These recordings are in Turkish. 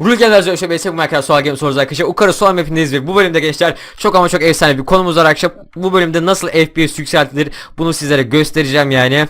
Rulgen Versiyon Şöyle Beyse bu Minecraft Sual Game sorusu arkadaşlar. Ukarı Sual Map'indeyiz ve bu bölümde gençler çok ama çok efsane bir konumuz var arkadaşlar. Bu bölümde nasıl FPS yükseltilir bunu sizlere göstereceğim yani.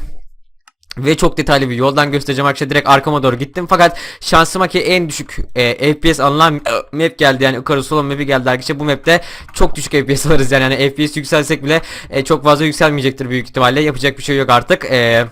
Ve çok detaylı bir yoldan göstereceğim arkadaşlar direkt arkama doğru gittim fakat şansıma ki en düşük e, FPS alınan e, map geldi yani Icarus Solon map'i geldi arkadaşlar bu map'te çok düşük FPS alırız yani, yani FPS yükselsek bile e, çok fazla yükselmeyecektir büyük ihtimalle yapacak bir şey yok artık eee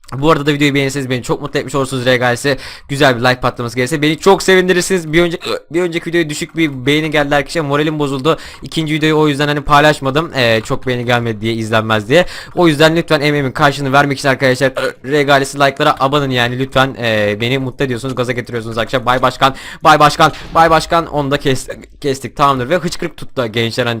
bu arada da videoyu beğenirseniz beni çok mutlu etmiş olursunuz regalesi güzel bir like patlaması gelirse beni çok sevindirirsiniz. Bir önceki bir önceki videoya düşük bir beğeni geldi arkadaşlar. Moralim bozuldu. İkinci videoyu o yüzden hani paylaşmadım. Ee, çok beğeni gelmedi diye izlenmez diye. O yüzden lütfen emeğimin karşılığını vermek için arkadaşlar regalesi like'lara abanın yani. Lütfen ee, beni mutlu ediyorsunuz gaza getiriyorsunuz arkadaşlar. Bay başkan bay başkan bay başkan. Onu da kes, kestik tamamdır. Ve hıçkırık tuttu gençler. Hani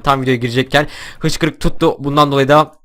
tam videoya girecekken hıçkırık tuttu. Bundan dolayı da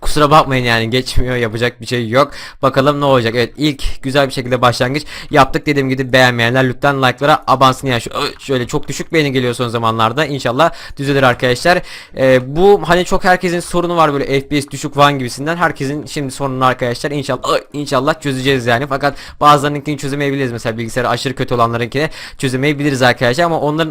Kusura bakmayın yani geçmiyor yapacak bir şey yok. Bakalım ne olacak. Evet ilk güzel bir şekilde başlangıç yaptık dediğim gibi beğenmeyenler lütfen like'lara abansın yani şu, şöyle çok düşük beğeni geliyor son zamanlarda. İnşallah düzelir arkadaşlar. Ee, bu hani çok herkesin sorunu var böyle FPS düşük falan gibisinden. Herkesin şimdi sorununu arkadaşlar inşallah inşallah çözeceğiz yani. Fakat bazılarınınkini çözemeyebiliriz. Mesela bilgisayarı aşırı kötü olanlarınkini çözemeyebiliriz arkadaşlar ama onların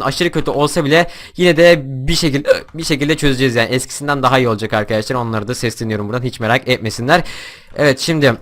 aşırı kötü olsa bile yine de bir şekilde bir şekilde çözeceğiz yani. Eskisinden daha iyi olacak arkadaşlar. Onları da sesleniyorum buradan hiç merak etmesinler. Evet şimdi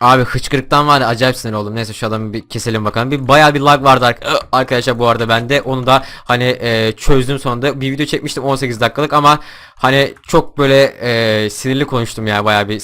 Abi hıçkırıktan var ya acayip sinir oldum. Neyse şu adamı bir keselim bakalım. Bir bayağı bir lag vardı ar- arkadaşlar bu arada bende. Onu da hani e, çözdüm sonunda. Bir video çekmiştim 18 dakikalık ama hani çok böyle e, sinirli konuştum ya bayağı bir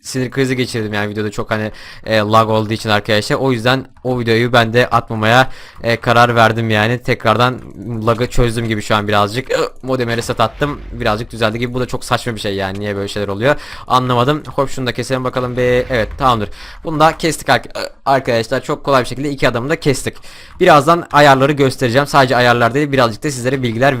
sinir krizi geçirdim yani videoda çok hani e, lag olduğu için arkadaşlar. O yüzden o videoyu ben de atmamaya e, karar verdim yani. Tekrardan lagı çözdüm gibi şu an birazcık. Ü, Modemi reset attım. Birazcık düzeldi gibi. Bu da çok saçma bir şey yani. Niye böyle şeyler oluyor? Anlamadım. Hop şunu da keselim bakalım be. Evet tamamdır. Bunu da kestik ar- arkadaşlar. Çok kolay bir şekilde iki adamı da kestik. Birazdan ayarları göstereceğim. Sadece ayarlar değil birazcık da sizlere bilgiler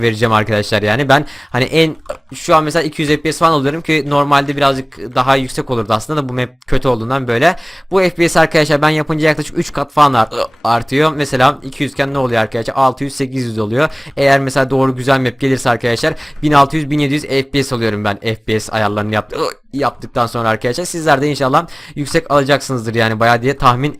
vereceğim arkadaşlar. Yani ben hani en şu an mesela 200 FPS falan alıyorum ki normalde birazcık daha yüksek olurdu aslında da bu map kötü olduğundan böyle. Bu FPS arkadaşlar ben yapınca yaklaşık 3 kat falan art- artıyor. Mesela 200 iken ne oluyor arkadaşlar? 600 800 oluyor. Eğer mesela doğru güzel map gelirse arkadaşlar 1600 1700 FPS alıyorum ben FPS ayarlarını yaptı yaptıktan sonra arkadaşlar. Sizler de inşallah yüksek alacaksınızdır yani bayağı diye tahmin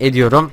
ediyorum.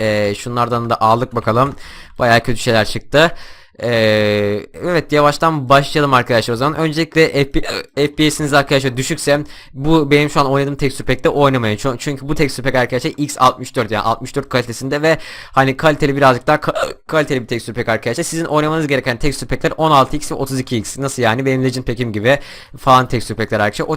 Ee, şunlardan da aldık bakalım. Bayağı kötü şeyler çıktı. Ee, evet yavaştan başlayalım arkadaşlar o zaman. Öncelikle FP, FPS'iniz arkadaşlar düşükse bu benim şu an oynadığım texture pack'te oynamayın. Çün- Çünkü bu texture pack arkadaşlar X64 yani 64 kalitesinde ve hani kaliteli birazcık daha ka- kaliteli bir texture pack arkadaşlar. Sizin oynamanız gereken texture pack'ler 16x ve 32x. Nasıl yani benim Legend pack'im gibi falan texture pack'ler arkadaşlar. O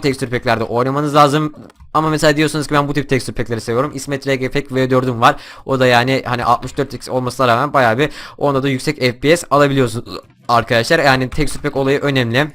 texture pack'lerde oynamanız lazım. Ama mesela diyorsunuz ki ben bu tip texture pack'leri seviyorum. İsmet RG Pack V4'üm var. O da yani hani 64x olmasına rağmen bayağı bir onda da yüksek FPS alabiliyorsunuz arkadaşlar. Yani texture pack olayı önemli.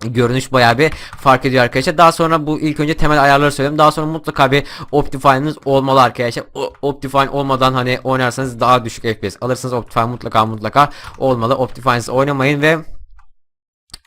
Görünüş bayağı bir fark ediyor arkadaşlar. Daha sonra bu ilk önce temel ayarları söyleyeyim. Daha sonra mutlaka bir Optifine'ınız olmalı arkadaşlar. O, Optifine olmadan hani oynarsanız daha düşük FPS alırsınız. Optifine mutlaka mutlaka olmalı. Optifine'siz oynamayın ve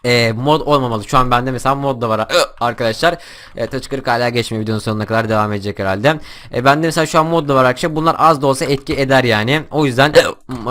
e, mod olmamalı. Şu an bende mesela mod da var arkadaşlar. Evet açıkırık hala geçmiyor videonun sonuna kadar devam edecek herhalde. E, bende mesela şu an mod da var arkadaşlar. Bunlar az da olsa etki eder yani. O yüzden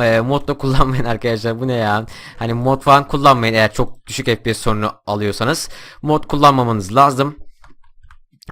e, mod da kullanmayın arkadaşlar. Bu ne ya? Hani mod falan kullanmayın eğer çok düşük FPS sorunu alıyorsanız. Mod kullanmamanız lazım.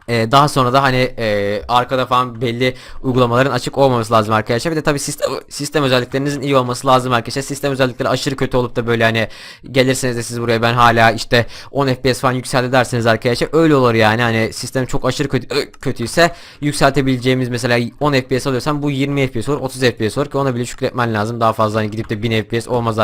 Ee, daha sonra da hani e, arkada falan belli uygulamaların açık olmaması lazım arkadaşlar. Bir de tabi sistem, sistem özelliklerinizin iyi olması lazım arkadaşlar. Sistem özellikleri aşırı kötü olup da böyle hani gelirseniz de siz buraya ben hala işte 10 FPS falan yükseldi derseniz arkadaşlar öyle olur yani. Hani sistem çok aşırı kötü kötüyse yükseltebileceğimiz mesela 10 FPS alıyorsan bu 20 FPS olur 30 FPS olur ki ona bile şükretmen lazım. Daha fazla hani gidip de 1000 FPS olmaz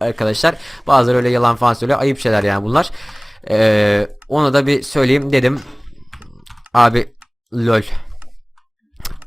arkadaşlar. Bazıları öyle yalan falan söylüyor. Ayıp şeyler yani bunlar. Ee, onu da bir söyleyeyim dedim. Abi lol.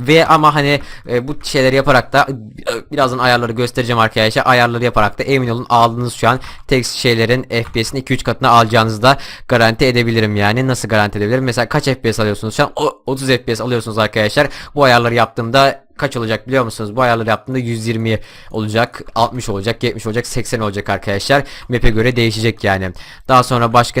Ve ama hani e, bu şeyleri yaparak da e, birazdan ayarları göstereceğim arkadaşlar. Ayarları yaparak da emin olun aldığınız şu an tek şeylerin FPS'ini 2-3 katına alacağınızı da garanti edebilirim yani. Nasıl garanti edebilirim? Mesela kaç FPS alıyorsunuz şu an? O, 30 FPS alıyorsunuz arkadaşlar. Bu ayarları yaptığımda kaç olacak biliyor musunuz? Bu ayarları yaptığımda 120 olacak, 60 olacak, 70 olacak, 80 olacak arkadaşlar. Map'e göre değişecek yani. Daha sonra başka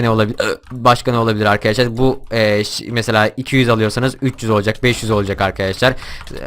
ne olabilir? Başka ne olabilir arkadaşlar? Bu e, mesela 200 alıyorsanız 300 olacak, 500 olacak arkadaşlar.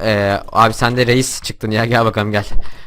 E, abi sen de reis çıktın ya gel bakalım gel.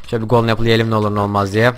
Şöyle bir golden apple yiyelim ne olur ne olmaz diye.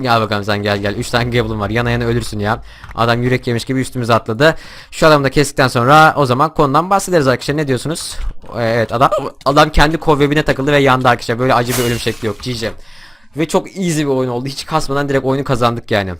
Gel bakalım sen gel gel. 3 tane gabble'ım var. Yana yana ölürsün ya. Adam yürek yemiş gibi üstümüze atladı. Şu adamı da kestikten sonra o zaman konudan bahsederiz arkadaşlar. Ne diyorsunuz? E, Evet adam adam kendi kov webine takıldı ve yandı arkadaşlar. Böyle acı bir ölüm şekli yok. GG. Ve çok easy bir oyun oldu. Hiç kasmadan direkt oyunu kazandık yani.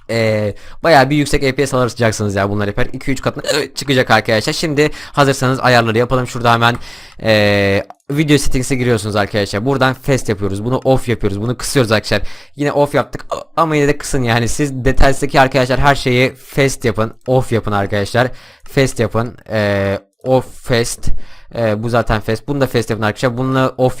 Ee, bayağı bir yüksek FPS alacaksınız ya bunlar yapar. 2-3 katına çıkacak arkadaşlar. Şimdi hazırsanız ayarları yapalım. Şurada hemen ee, video settings'e giriyorsunuz arkadaşlar. Buradan fast yapıyoruz. Bunu off yapıyoruz. Bunu kısıyoruz arkadaşlar. Yine off yaptık ama yine de kısın yani. Siz details'taki arkadaşlar her şeyi fast yapın. Off yapın arkadaşlar. Fast yapın. Ee, off fast. Ee, bu zaten fast. Bunu da fast yapın arkadaşlar. Bunu off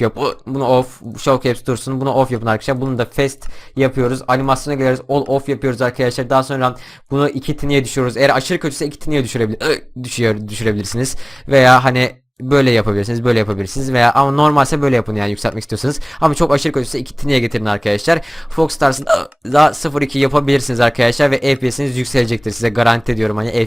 yap. Bunu off. Show caps dursun. Bunu off yapın arkadaşlar. Bunu da fast yapıyoruz. Animasyona geliriz. All off yapıyoruz arkadaşlar. Daha sonra bunu iki tiniye düşürüyoruz. Eğer aşırı kötüyse iki tiniye düşürebilir düşüyor düşürebilirsiniz. Veya hani böyle yapabilirsiniz böyle yapabilirsiniz veya ama normalse böyle yapın yani yükseltmek istiyorsanız. Ama çok aşırı kötüyse iki tiniye getirin arkadaşlar. Fox Stars'ın da 0.2 yapabilirsiniz arkadaşlar ve FPS'iniz yükselecektir. Size garanti ediyorum hani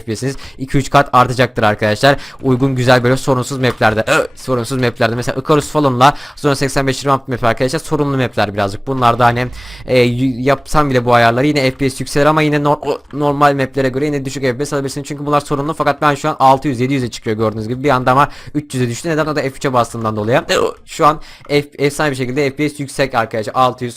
FPS'iniz 2-3 kat artacaktır arkadaşlar. Uygun güzel böyle sorunsuz maplerde sorunsuz maplerde. Mesela Icarus Fallen'la Zone 85 Ramp map arkadaşlar sorunlu mapler birazcık. Bunlarda hani e, yapsam bile bu ayarları yine FPS yükselir ama yine nor- normal maplere göre yine düşük FPS alabilirsin çünkü bunlar sorunlu fakat ben şu an 600-700'e çıkıyor gördüğünüz gibi. Bir anda ama 300'e düştü. Neden? O da F3'e bastığımdan dolayı. Şu an F, efsane bir şekilde FPS yüksek arkadaşlar. 600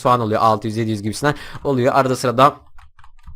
falan oluyor. 600-700 gibisinden oluyor. Arada sırada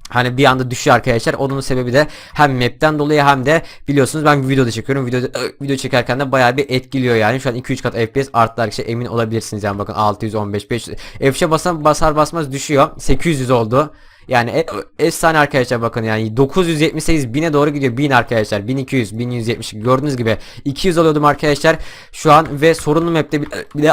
Hani bir anda düşüyor arkadaşlar. Onun sebebi de hem map'ten dolayı hem de biliyorsunuz ben videoda çekiyorum. Videoda video çekerken de bayağı bir etkiliyor yani. Şu an 2-3 kat FPS arttı arkadaşlar. Emin olabilirsiniz yani bakın 615 500. F3'e basan basar basmaz düşüyor. 800 oldu. Yani e- efsane arkadaşlar bakın yani 978 1000'e doğru gidiyor 1000 arkadaşlar. 1200 1170 gördüğünüz gibi 200 alıyordum arkadaşlar. Şu an ve sorunlu map'te de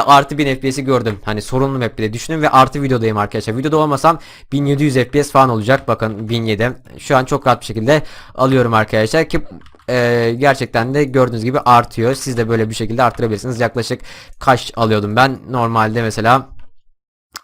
artı 1000 FPS'i gördüm. Hani sorunlu map'te de düşünün ve artı videodayım arkadaşlar. Videoda olmasam 1700 FPS falan olacak. Bakın 1007 şu an çok rahat bir şekilde alıyorum arkadaşlar ki e, gerçekten de gördüğünüz gibi artıyor. Siz de böyle bir şekilde arttırabilirsiniz. Yaklaşık kaç alıyordum ben? Normalde mesela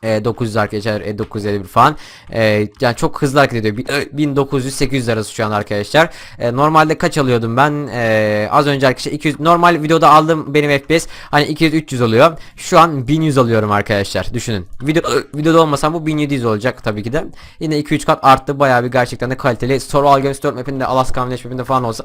e, 900 arkadaşlar e, 951 falan. E, yani çok hızlı hareket ediyor. Bi- e, 1900-800 arası şu an arkadaşlar. E, normalde kaç alıyordum ben? E, az önce arkadaşlar 200 normal videoda aldığım benim FPS hani 200-300 oluyor. Şu an 1100 alıyorum arkadaşlar düşünün. Video, videoda olmasam bu 1700 olacak tabii ki de. Yine 2-3 kat arttı bayağı bir gerçekten de kaliteli. Survival Games 4 mapinde Alaska Village mapinde falan olsa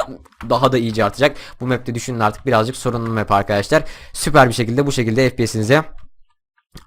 daha da iyice artacak. Bu mapte düşünün artık birazcık sorunlu map arkadaşlar. Süper bir şekilde bu şekilde FPS'inizi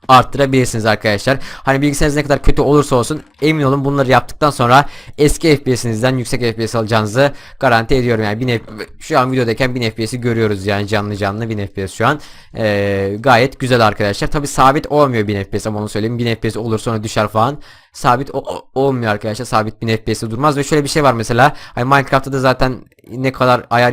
arttırabilirsiniz arkadaşlar. Hani bilgisayarınız ne kadar kötü olursa olsun emin olun bunları yaptıktan sonra eski FPS'inizden yüksek FPS alacağınızı garanti ediyorum. Yani 1000 F- şu an videodayken 1000 FPS'i görüyoruz yani canlı canlı 1000 FPS şu an. Ee, gayet güzel arkadaşlar. Tabi sabit olmuyor 1000 FPS ama onu söyleyeyim. 1000 FPS olur sonra düşer falan. Sabit olmuyor arkadaşlar. Sabit 1000 FPS'de durmaz ve şöyle bir şey var mesela. Hani Minecraft'ta da zaten ne kadar ayar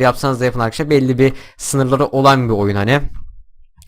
yapsanız da yapın arkadaşlar belli bir sınırları olan bir oyun hani.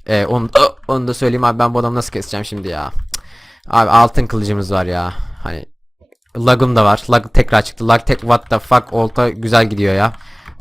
Ee, onu, onu da söyleyeyim abi ben bu adamı nasıl keseceğim şimdi ya. Abi altın kılıcımız var ya. Hani lagım da var. Lag tekrar çıktı. Lag tek what the fuck olta güzel gidiyor ya.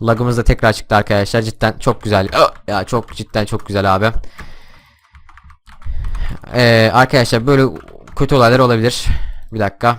Lagımız da tekrar çıktı arkadaşlar. Cidden çok güzel. Ya çok cidden çok güzel abi. Ee, arkadaşlar böyle kötü olaylar olabilir. Bir dakika.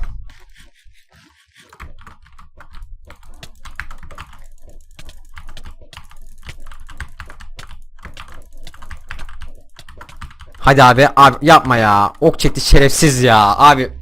Hadi abi abi yapma ya. Ok çekti şerefsiz ya. Abi.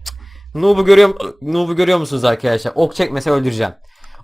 Noob'u görüyor Noob'u görüyor musunuz arkadaşlar? Ok çekmese öldüreceğim.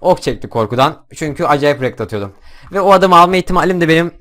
Ok çekti korkudan. Çünkü acayip rekt atıyordum. Ve o adamı alma ihtimalim de benim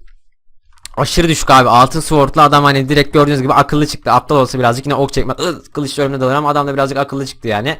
aşırı düşük abi. Altın sword'lu adam hani direkt gördüğünüz gibi akıllı çıktı. Aptal olsa birazcık yine ok çekmez. Ih, Kılıçla önüne dalar ama adam da birazcık akıllı çıktı yani.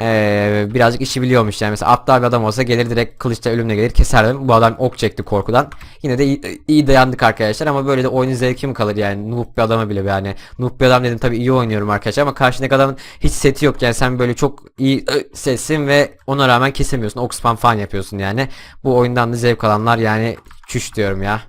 Ee, birazcık işi biliyormuş yani. Mesela aptal bir adam olsa gelir direkt kılıçla ölümle gelir keserdim bu adam ok çekti korkudan. Yine de iyi, iyi dayandık arkadaşlar ama böyle de oyunun zevki mi kalır yani? Noob bir adama bile yani. Noob bir adam dedim tabi iyi oynuyorum arkadaşlar ama karşındaki adamın hiç seti yok yani. Sen böyle çok iyi ı, setsin ve ona rağmen kesemiyorsun. Ok spam falan yapıyorsun yani. Bu oyundan da zevk alanlar yani çüş diyorum ya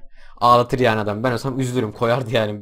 ağlatır yani adam. Ben olsam üzülürüm koyardı yani.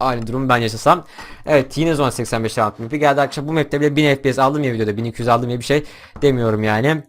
Aynı durum ben yaşasam. Evet yine Zone 85 round map'i geldi arkadaşlar. Bu map'te bile 1000 FPS aldım ya videoda. 1200 aldım ya bir şey demiyorum yani.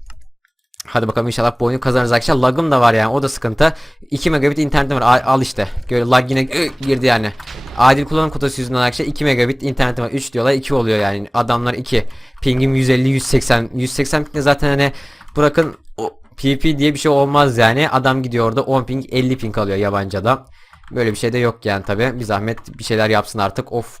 Hadi bakalım inşallah bu oyunu kazanırız arkadaşlar. Lagım da var yani o da sıkıntı. 2 megabit internetim var. Al, al işte. Gör, lag yine girdi yani. Adil kullanım kotası yüzünden arkadaşlar 2 megabit internetim var. 3 diyorlar 2 oluyor yani. Adamlar 2. Pingim 150 180. 180 pingle zaten hani bırakın o PP diye bir şey olmaz yani. Adam gidiyor orada 10 ping 50 ping alıyor yabancı adam. Böyle bir şey de yok yani tabi. Bir zahmet bir şeyler yapsın artık. Of.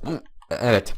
Evet.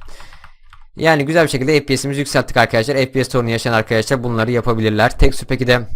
Yani güzel bir şekilde FPS'imizi yükselttik arkadaşlar. FPS sorunu yaşayan arkadaşlar bunları yapabilirler. Tek peki de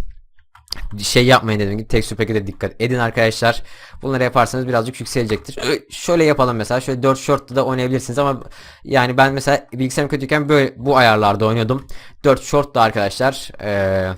şey yapmayın dedim ki tek süpeke de dikkat edin arkadaşlar. Bunları yaparsanız birazcık yükselecektir. Şöyle yapalım mesela şöyle 4 short'ta da oynayabilirsiniz ama yani ben mesela bilgisayarım kötüyken böyle bu ayarlarda oynuyordum. 4 short da arkadaşlar eee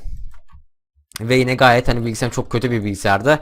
ve yine gayet hani bilgisayarım çok kötü bir bilgisayardı.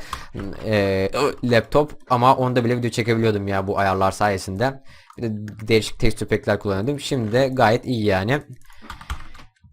Eee, laptop ama onda bile video çekebiliyordum ya bu ayarlar sayesinde. Bir de değişik tekstür pack'ler kullanıyordum. Şimdi de gayet iyi yani.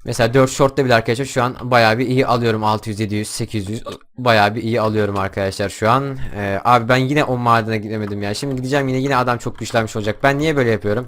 Mesela 4 short'ta bile arkadaşlar şu an bayağı bir iyi alıyorum 600 700 800 bayağı bir iyi alıyorum arkadaşlar şu an. Ee, abi ben yine o madene gidemedim ya. Şimdi gideceğim yine yine adam çok güçlenmiş olacak. Ben niye böyle yapıyorum?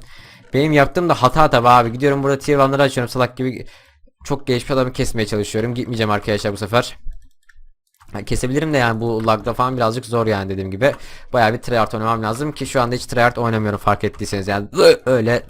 Benim yaptığım da hata tabi abi. Gidiyorum burada tier 1'ları açıyorum salak gibi çok gelişmiş adamı kesmeye çalışıyorum. Gitmeyeceğim arkadaşlar bu sefer. Kesebilirim de yani bu lagda falan birazcık zor yani dediğim gibi. Bayağı bir tryhard oynamam lazım ki şu anda hiç tryhard oynamıyorum fark ettiyseniz yani öyle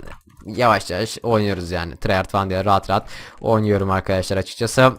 yavaş yavaş oynuyoruz yani tryhard falan diye rahat rahat oynuyorum arkadaşlar açıkçası.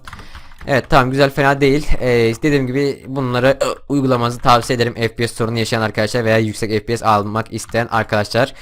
Evet tamam güzel fena değil. Ee, dediğim gibi bunları uygulamanızı tavsiye ederim FPS sorunu yaşayan arkadaşlar veya yüksek FPS almak isteyen arkadaşlar.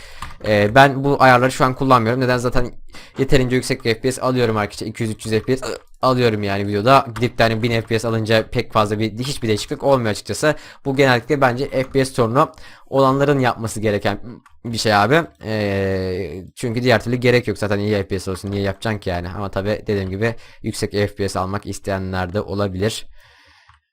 Ee, ben bu ayarları şu an kullanmıyorum. Neden zaten yeterince yüksek FPS alıyorum arkadaşlar. 200-300 FPS alıyorum yani videoda. Gidip de hani 1000 FPS alınca pek fazla bir hiçbir değişiklik olmuyor açıkçası. Bu genellikle bence FPS sorunu olanların yapması gereken bir şey abi. Ee, çünkü diğer türlü gerek yok zaten iyi FPS olsun niye yapacaksın ki yani. Ama tabi dediğim gibi yüksek FPS almak isteyenler de olabilir.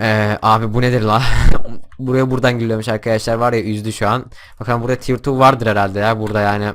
Ee, abi bu nedir la? Buraya buradan geliyormuş arkadaşlar var ya üzdü şu an. Bakalım burada tier 2 vardır herhalde ya burada yani.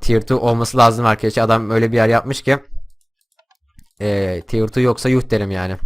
Tier 2 olması lazım arkadaşlar. Adam öyle bir yer yapmış ki. Ee, tier 2 yoksa yuh derim yani.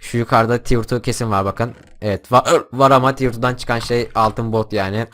Şu yukarıda tier 2 kesin var bakın. Evet var, var ama tier 2'dan çıkan şey altın bot yani.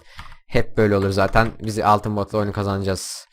Hep böyle olur zaten. Bizi altın botla oyunu kazanacağız.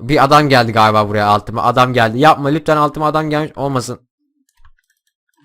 Bir adam geldi galiba buraya altıma. Adam geldi. Yapma lütfen altıma adam gelmiş olmasın.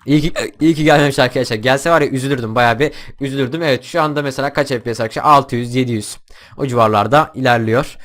İyi ki, iyi ki gelmemiş arkadaşlar. Gelse var ya üzülürdüm. Bayağı bir üzülürdüm. Evet şu anda mesela kaç FPS arkadaşlar? 600, 700. O civarlarda ilerliyor.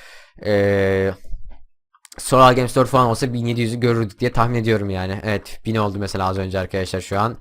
Eee... Solar Games 4 falan olsa 1700'ü görürdük diye tahmin ediyorum yani. Evet 1000 oldu mesela az önce arkadaşlar şu an.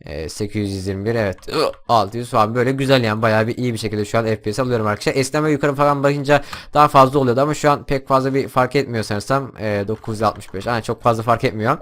Ee, 821 evet Ih, 600 falan böyle güzel yani bayağı bir iyi bir şekilde şu an FPS alıyorum arkadaşlar. Esneme yukarı falan bakınca daha fazla oluyordu ama şu an pek fazla bir fark etmiyor sanırsam. Ee, 965 yani çok fazla fark etmiyor.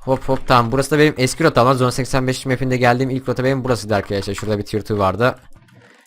Hop hop tamam. Burası da benim eski rotam ama Zone 85 mapinde geldiğim ilk rota benim burasıydı arkadaşlar. Şurada bir tier 2 vardı.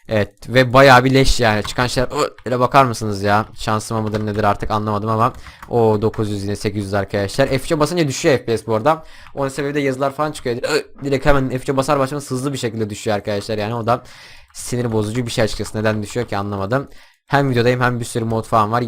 Evet ve bayağı bir leş yani. Çıkan şeyler öyle bakar mısınız ya? Şansıma mıdır nedir artık anlamadım ama. O 900 yine 800 arkadaşlar. F3'e basınca düşüyor FPS bu arada. Onun sebebi de yazılar falan çıkıyor. Direkt hemen F3'e basar başlamaz hızlı bir şekilde düşüyor arkadaşlar yani. O da sinir bozucu bir şey açıkçası. Neden düşüyor ki anlamadım. Hem videodayım hem bir sürü mod falan var.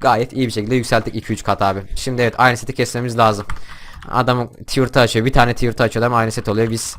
Gayet iyi bir şekilde yükselttik 2-3 kat abi. Şimdi evet aynı seti kesmemiz lazım Adam tier'ı açıyor bir tane tier'ı açıyor ama aynı set oluyor biz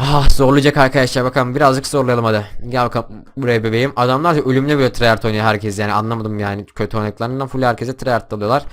Ah zorlayacak arkadaşlar bakalım birazcık zorlayalım hadi. Gel bakalım buraya bebeğim. Adamlar da ölümle böyle tryhard oynuyor herkes yani anlamadım yani kötü oynaklarından full herkese tryhard alıyorlar.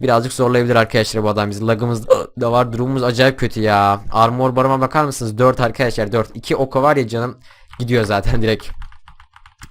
Birazcık zorlayabilir arkadaşlar bu adam bizi. Lagımız da var durumumuz acayip kötü ya. Armor barıma bakar mısınız? 4 arkadaşlar 4. 2 oka var ya canım gidiyor zaten direkt.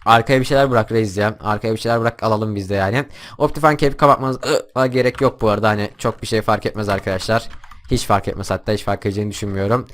Arkaya bir şeyler bırak reis ya. Arkaya bir şeyler bırak alalım biz de yani. Optifine cape kapatmanız ıı, gerek yok bu arada. Hani çok bir şey fark etmez arkadaşlar. Hiç fark etmez. Hatta hiç fark edeceğini düşünmüyorum.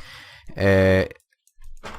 Ee,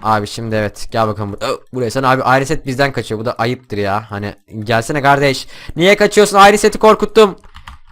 abi şimdi evet gel bakalım Ö, buraya sen abi ayrı set bizden kaçıyor. Bu da ayıptır ya. Hani gelsene kardeş. Niye kaçıyorsun? Ayrı seti korkuttum.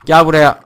Gel buraya.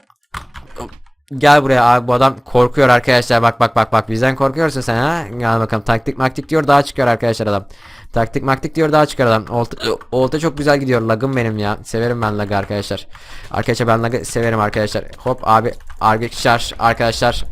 Gel buraya abi bu adam korkuyor arkadaşlar. Bak bak bak bak. Bizden korkuyorsun sen ha. Gel bakalım. Taktik maktik diyor daha çıkıyor arkadaşlar adam taktik maktik diyor daha çıkıyor adam olta, olta çok güzel gidiyor lagım benim ya severim ben lagı arkadaşlar arkadaşlar ben lagı severim arkadaşlar hop abi arkadaşlar arkadaşlar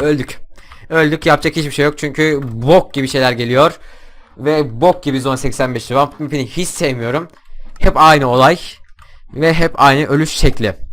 öldük Öldük yapacak hiçbir şey yok çünkü bok gibi şeyler geliyor. Ve bok gibi zone 85 Vamp mapini hiç sevmiyorum. Hep aynı olay. Ve hep aynı ölüş şekli.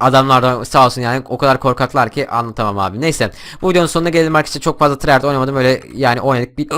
Adamlar da sağ olsun yani o kadar korkaklar ki anlatamam abi. Neyse bu videonun sonuna geldim arkadaşlar çok fazla tryhard oynamadım öyle yani oynadık. Bir,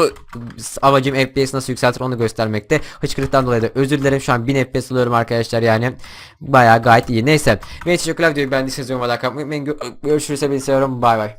amacım FPS nasıl yükseltir onu göstermekte. Hıçkırıktan dolayı da özür dilerim şu an 1000 FPS alıyorum arkadaşlar yani. Bayağı gayet iyi. Neyse. Ve teşekkürler videoyu beğendiyseniz yorumlara kalmayı Görüşürüz. Hepinizi seviyorum. Bay bay.